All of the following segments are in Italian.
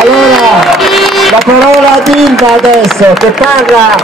Allora, la parola a Dilma adesso, che parla,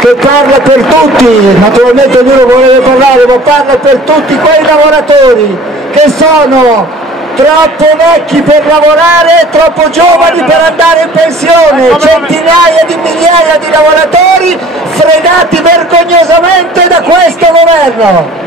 che parla per tutti, naturalmente ognuno voleva parlare, ma parla per tutti quei lavoratori che sono troppo vecchi per lavorare, troppo giovani per andare in pensione, centinaia di migliaia di lavoratori fregati vergognosamente da questo governo.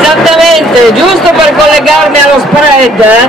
Esattamente, giusto per collegarmi allo spread, eh,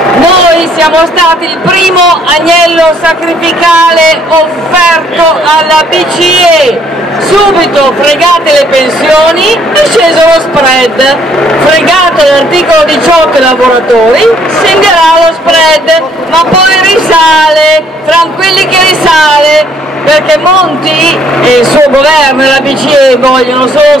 noi siamo stati il primo agnello sacrificale offerto alla BCE. Subito fregate le pensioni, è sceso lo spread, fregato l'articolo 18 ai lavoratori, scenderà lo spread, ma poi risale, tranquilli che risale, perché Monti e il suo governo e la BCE vogliono solo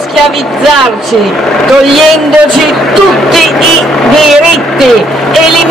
schiavizzarci, togliendoci tutti i diritti,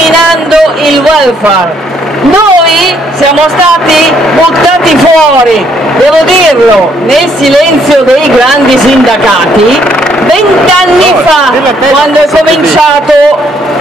eliminando il welfare. Noi siamo stati buttati fuori, devo dirlo, nel silenzio dei grandi sindacati, vent'anni fa, quando è cominciato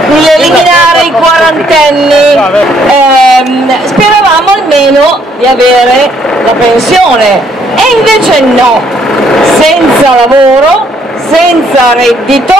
l'eliminare i quarantenni, ehm, speravamo almeno di avere la pensione. E invece no, senza lavoro, senza reddito,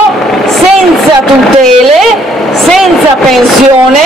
senza tutele, senza pensione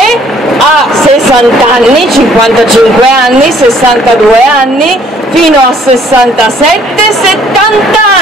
a 60 anni, 55 anni, 62 anni, fino a 67-70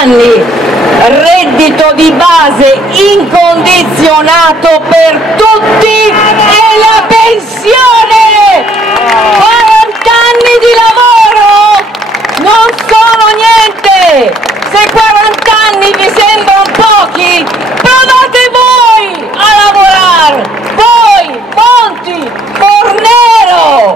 anni. Reddito di base incondizionato per tutti e la pensione! 40 anni di lavoro non sono niente! Se 40 anni vi sembrano pochi, provate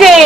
day.